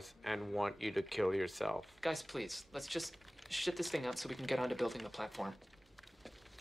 cars and want you to kill yourself. Guys, please, let's just shit this thing out so we can get on to building the platform.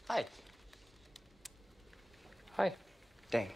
Hi. Hi. Dang.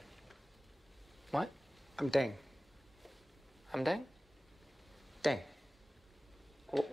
What? I'm Dang. I'm Dang? Dang. What?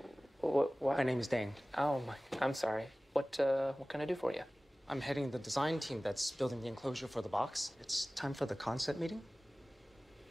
What? My name is Dang. Oh my. I'm sorry. What? Uh, what can I do for you? I'm heading the design team that's building the enclosure for the box. It's time for the concept meeting.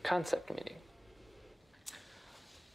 Concept meeting.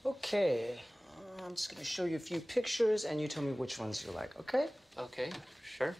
Okay. Uh, I'm just gonna show you a few pictures and you tell me which ones you like, okay? Okay. Sure.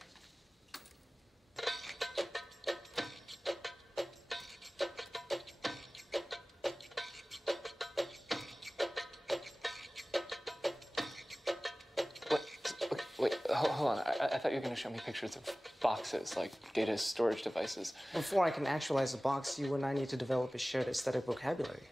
What? Wait, wait hold, hold on. I, I thought you were going to show me pictures of boxes, like data storage devices. Before I can actualize a box, you and I need to develop a shared aesthetic vocabulary.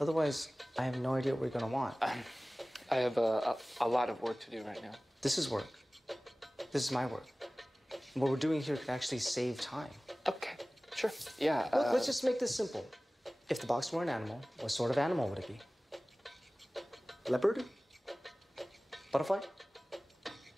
Otherwise, I have no idea what we're gonna want. I have a, a, a lot of work to do right now. This is work. This is my work. What we're doing here could actually save time. Okay, sure. Yeah. Look, uh, let's just make this simple. If the box were an animal, what sort of animal would it be? Leopard? Butterfly?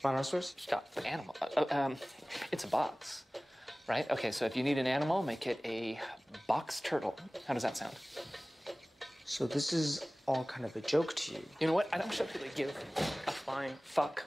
Rhinoceros? Stop. Animal. Uh, uh, um, it's a box, right? Okay, so if you need an animal, make it a box turtle. How does that sound? So this is all kind of a joke to you. You know what? I don't really give a flying fuck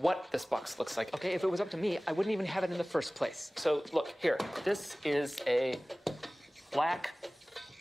what this box looks like. Okay, if it was up to me, I wouldn't even have it in the first place. So look here. This is a black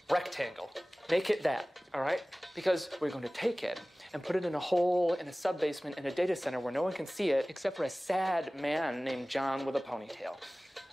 rectangle. Make it that, all right? Because we're going to take it and put it in a hole in a sub basement in a data center where no one can see it except for a sad man named John with a ponytail.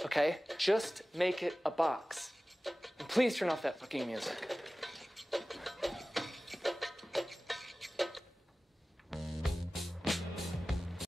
Okay? Just make it a box. And please turn off that fucking music.